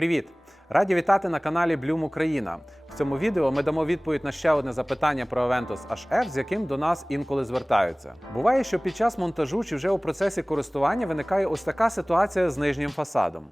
Привіт! Раді вітати на каналі Bloom Україна. В цьому відео ми дамо відповідь на ще одне запитання про Aventus HR, з яким до нас інколи звертаються. Буває, що під час монтажу чи вже у процесі користування виникає ось така ситуація з нижнім фасадом.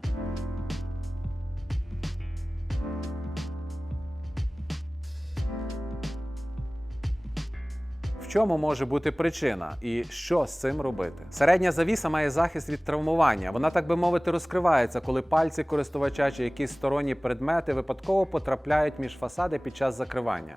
В чому може бути причина і що з цим робити? Середня завіса має захист від травмування. Вона, так би мовити, розкривається, коли пальці користувача чи якісь сторонні предмети випадково потрапляють між фасади під час закривання.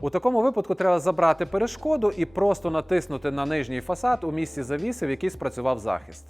У такому випадку треба забрати перешкоду і просто натиснути на нижній фасад у місці завіси, в якій спрацював захист.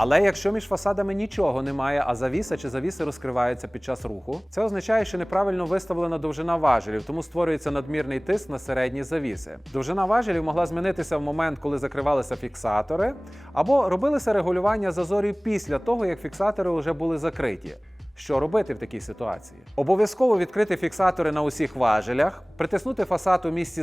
Але якщо між фасадами нічого немає, а завіса чи завіси розкриваються під час руху, це означає, що неправильно виставлена довжина важелів, тому створюється надмірний тиск на середні завіси. Довжина важелів могла змінитися в момент, коли закривалися фіксатори, або робилися регулювання зазорів після того, як фіксатори вже були закриті. Що робити в такій ситуації? Обов'язково відкрити фіксатори на усіх важелях, притиснути фасад у місці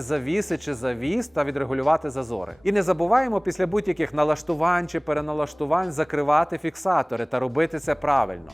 завіси чи завіс та відрегулювати зазори. І не забуваємо після будь-яких налаштувань чи переналаштувань закривати фіксатори та робити це правильно.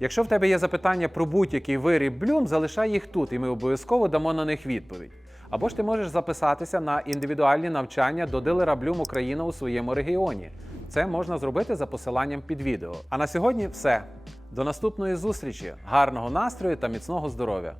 Якщо в тебе є запитання про будь-який виріб Bloom, залишай їх тут, і ми обов'язково дамо на них відповідь. Або ж ти можеш записатися на індивідуальні навчання до дилера Bloom Україна у своєму регіоні. Це можна зробити за посиланням під відео. А на сьогодні все. До наступної зустрічі, гарного настрою та міцного здоров'я!